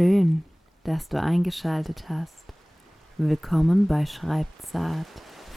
Schön, dass du eingeschaltet hast. Willkommen bei Schreibzart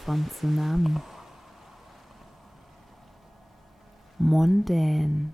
von Tsunami. Mondän.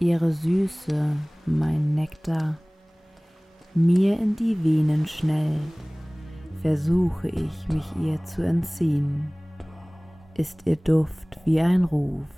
Ihre Süße, mein Nektar, mir in die Venen schnellt, versuche ich mich ihr zu entziehen. Ist ihr Duft wie ein Ruf,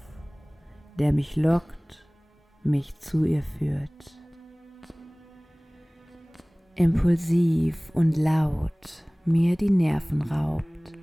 der mich lockt, mich zu ihr führt. Impulsiv und laut mir die Nerven raubt,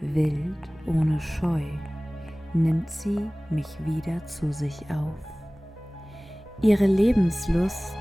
wild ohne Scheu nimmt sie mich wieder zu sich auf. Ihre Lebenslust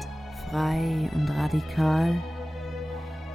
frei und radikal,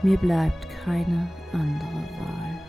mir bleibt keine andere Wahl,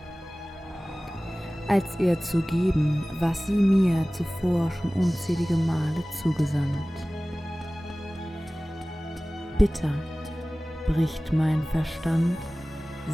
als ihr zu geben, was sie mir zuvor schon unzählige Male zugesandt. Bitter bricht mein Verstand,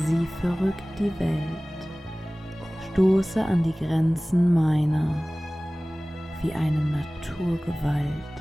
sie verrückt die Welt, stoße an die Grenzen meiner, wie eine Naturgewalt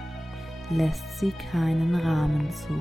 lässt sie keinen Rahmen zu,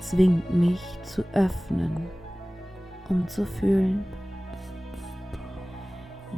zwingt mich zu öffnen, um zu fühlen,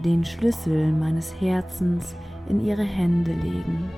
den Schlüssel meines Herzens in ihre Hände legen,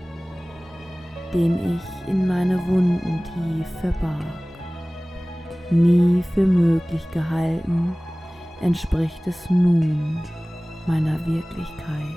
den ich in meine Wunden tief verbarg. Nie für möglich gehalten, entspricht es nun meiner Wirklichkeit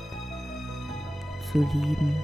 zu lieben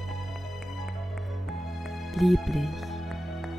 lieblich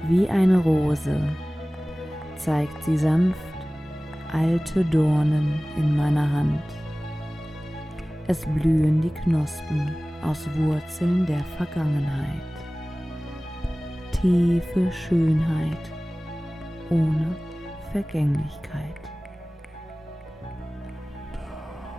wie eine Rose, zeigt sie sanft alte Dornen in meiner Hand. Es blühen die Knospen aus Wurzeln der Vergangenheit. Tiefe Schönheit ohne Vergänglichkeit.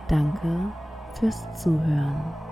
Danke fürs Zuhören.